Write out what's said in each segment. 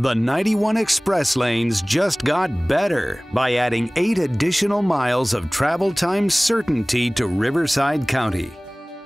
The 91 Express lanes just got better by adding eight additional miles of travel time certainty to Riverside County.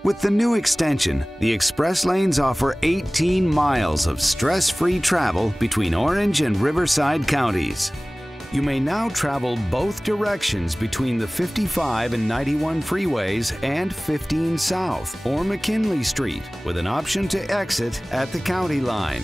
With the new extension, the express lanes offer 18 miles of stress-free travel between Orange and Riverside counties. You may now travel both directions between the 55 and 91 freeways and 15 South or McKinley Street with an option to exit at the county line.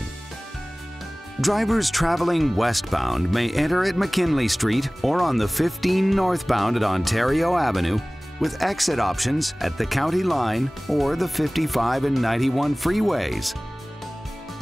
Drivers traveling westbound may enter at McKinley Street or on the 15 northbound at Ontario Avenue with exit options at the county line or the 55 and 91 freeways.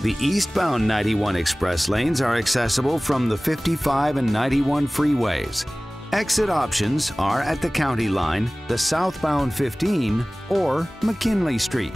The eastbound 91 express lanes are accessible from the 55 and 91 freeways. Exit options are at the county line, the southbound 15, or McKinley Street.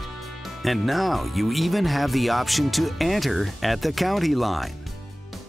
And now you even have the option to enter at the county line.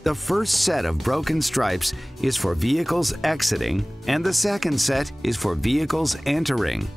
The first set of broken stripes is for vehicles exiting and the second set is for vehicles entering.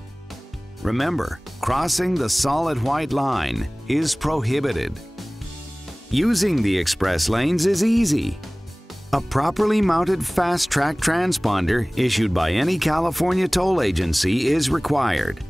Remember, crossing the solid white line is prohibited. Using the express lanes is easy. A properly mounted FasTrak transponder issued by any California toll agency is required.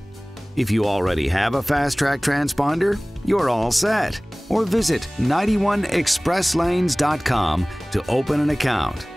If you already have a FasTrak transponder, you're all set. Or visit 91expresslanes.com to open an account.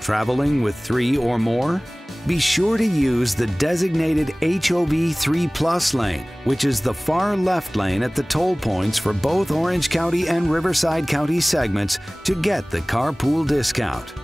Traveling with three or more? Be sure to use the designated HOV 3 Plus lane, which is the far left lane at the toll points for both Orange County and Riverside County segments to get the carpool discount.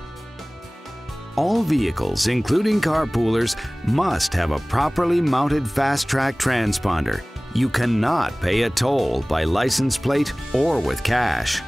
All vehicles, including carpoolers, must have a properly mounted FasTrak transponder. You cannot pay a toll by license plate or with cash.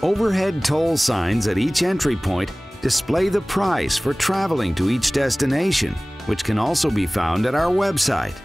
Overhead toll signs at each entry point display the price for traveling to each destination, which can also be found at our website.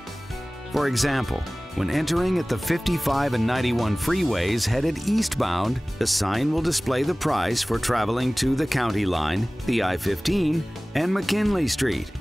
For example, when entering at the 55 and 91 freeways headed eastbound, the sign will display the price for traveling to the county line, the I-15, and McKinley Street.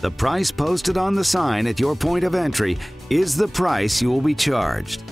The price posted on the sign at your point of entry is the price you will be charged.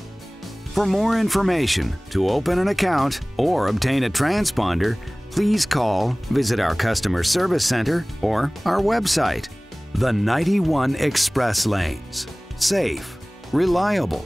For more information, to open an account, or obtain a transponder, please call, visit our customer service center, or our website. The 91 Express Lanes. Safe reliable,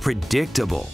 predictable,